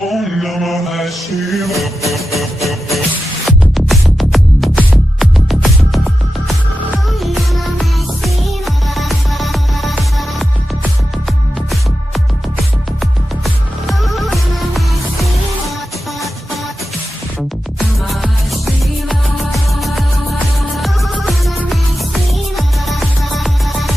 Oh no, Om Namah Shivaya.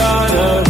honor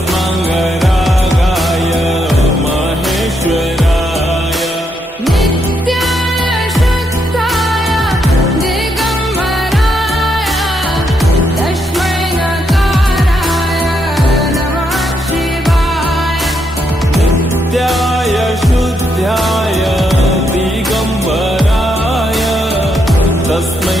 Just me